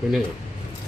พี่นี่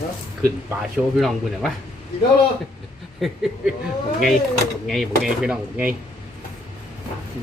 ครับขึ้นปลาโชว์พี่น้องคุณเห็นปะอีกแล้วเหรอบอกไงบอกไงบอกไงพี่น้องบอกไง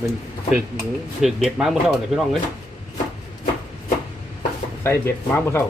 เป็นถึกถึกเบ็ดม้าเมื่อเช้าเนี่ยพี่น้องเลยใส่เบ็ดม้าเมื่อเช้า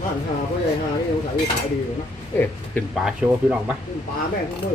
บ้านหาพ่อใหญ่หานี่สงสัยขายดีอยู่นะเอ๊ะขึ้นปลาโชว์พี่น้องปะขึ้นปลาแม่งทุกมื้อ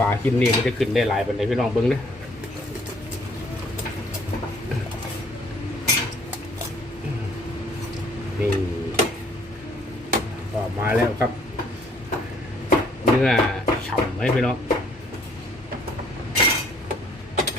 ปลา กินนี่มันจะขึ้นได้หลายปันไดพี่น้องเบิ้งเด้อนี่ก็มาแล้วครับ เนื้อฉ่ำไหมพี่น้อง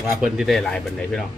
ว่าเพิ่นที่ได้หลายปันไดพี่น้อง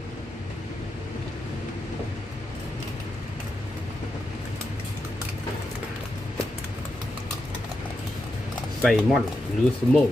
ไซมอนหรือสโมก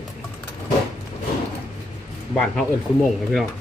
บ้านเขาเอิ้นสโมงครับพี่น้อง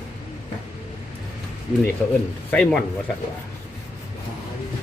อยู่นี่เขาเอิ้นไซมอนว่าสัตว์ว่า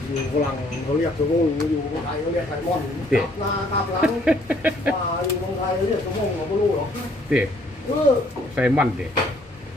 อยู่ฝรั่งเขาเรียกสมงอยู่เมืองไทยเขาเรียกไซมอนเตี๋กยลับหน้ากลับหลังว่าอยู่เมืองไทยเขาเรียกสมงเราไม่รู้หรอกเด้เออไซมอนเด้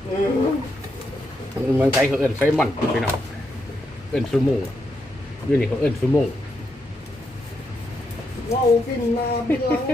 เออเมืองไทยเขาเอิ้นไซมอนพี่น้องเอิ้นสโมงอยู่นี่เขาเอิ้นสโมงว่าวกินนาบินหลัง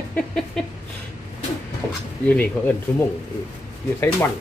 อยู่นี่เขาเอิ้นสโมง อยู่ไซมอน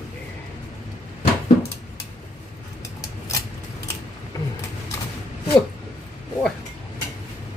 โอ้ยโอ้ย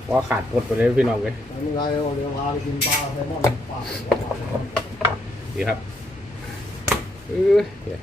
พอขาดหมดไปเลยพี่น้องเลยแต่เมืองไทยเราเดี๋ยวพาไปกินปลาไซมอนปลาดีครับเออเนี่ย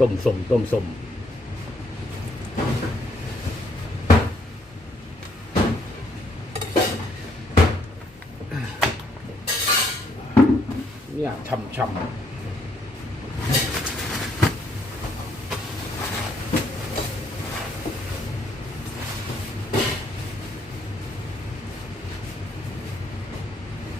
ต้มสมต้มสมี่ยช่ำช่ำ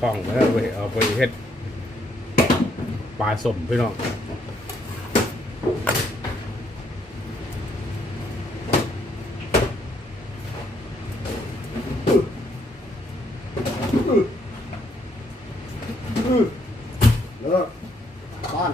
ท่องมาแล้วเว้เอาไปเฮ็ดปลาสมพี่น้อง เลิกบ้าน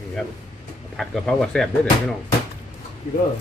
นี่ครับผัดกะเพรากับแซ่บด้วยเดี๋ยวพี่น้องอีกแล้วเหรอ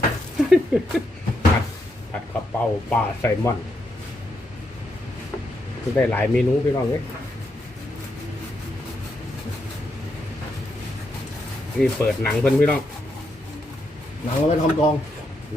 ผัดผัดกะเพราปลาไซลมอนคือได้หลายเมนูพี่น้องเลยนี่เปิดหนังเพิ่นพี่น้องหนังเราไปทำกอง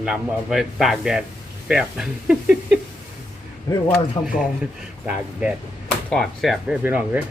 นำเอาไปตากแดดแซ่บ เรียกว่าทำกอง ตากแดดทอดแซ่บด้วยพี่น้องเลย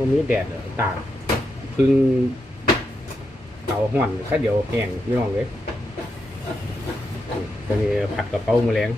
วันนี้แดดตากพึ่งเตาห่อนแค่เดี๋ยวแห้งพี่น้องเลยตอนนี้ผัดกะเพราหมูแรง ม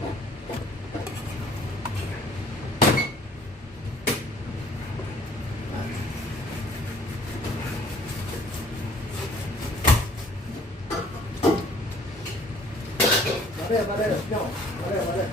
าเด้อมาเด้อเนาะมาเด้อมาเด้อ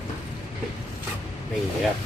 นี่ครับ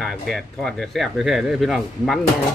ตากแดด ทอดเดี๋ยวแซ่บไปแท้เลยพี่น้องมันเนาะ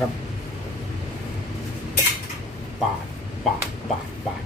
ครับปาดปาดปาดปาด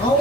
เอา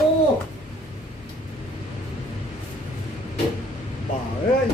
บ่าเอ้ย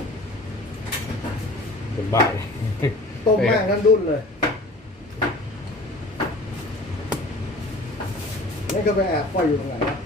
เป็นบ่ายต้มแม่งทั้งดุนเลยนี่ก็ไปแอบปล่อยอยู่ตรงไหนนะ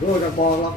ดูจากบอลแล้ว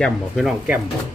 ก้มบอกพี่น้องแก้มบอก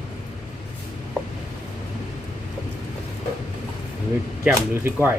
หรือแก้มหรือสิก้อย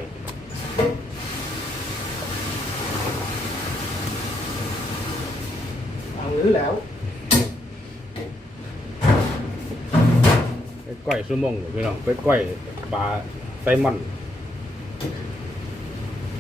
เอาหรือแล้วไปก้อยซูมงอยู่พี่น้องไปก้อยปลาไซมอน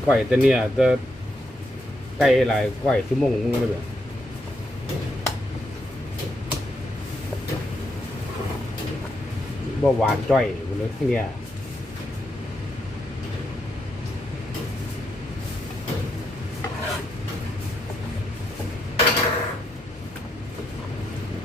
ก้อยแต่เนี่ยจะไก่หลายก้อยซูมงมึงก็เลย บบบ่หวานจ้อยหมดเลยเนี่ย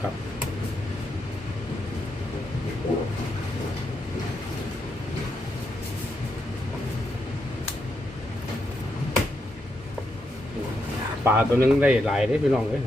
ครับปลาตัวนึงได้หลายได้พี่น้องเลย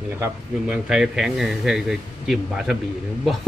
นี่นะ ครับอยู่เมืองไทยแพงไงใช่เคยจิ้มปลาสบีนะบอก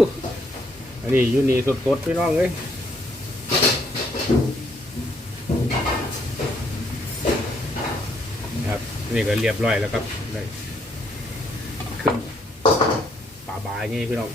อันนี้อยู่นี่สดๆพี่น้องเลยครับนี่ก็เรียบร้อยแล้วครับได้ขึ้นปลาบายไงพี่น้อง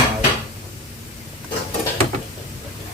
ว้าว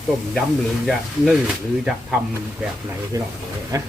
ต้มยำหรือจะนึ่งหรือจะทำแบบไหนพี่น้องนะ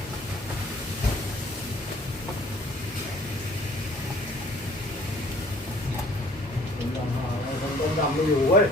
คนดำไม่อยู่เว้ย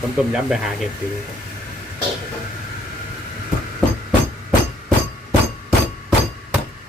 ต้มต้มยำไปหาเห็ดจริง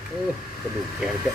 เออกระดูกแกงจะ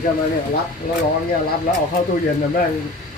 นี่ก็มาเนี่ยรับแล้วร้อนเนี่ยรับแล้วเอาเข้าตู้เย็นนะแม่ง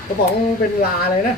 กระป๋องเป็นลาเลยนะ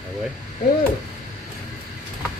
เอาไว้ยเออ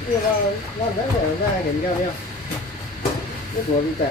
นี่ว่านั่นแม่เนี่ยแม่เห็นแก้วเนี้ยนี่ตัวมันแต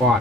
กทอด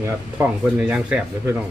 นี่ยท่องเพิ่นในยางแสบเลยพี่น้อง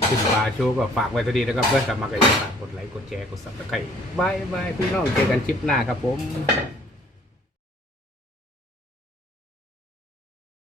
ครับขึ้นมาโชว์ก็ฝากไว้เท่านี้นะครับเพื่อนสมัครกันอย่ามฝากกดไลค์กดแชร์กดซับสไครต์บายบายพี่น้องเจอกันคลิปหน้าครับผม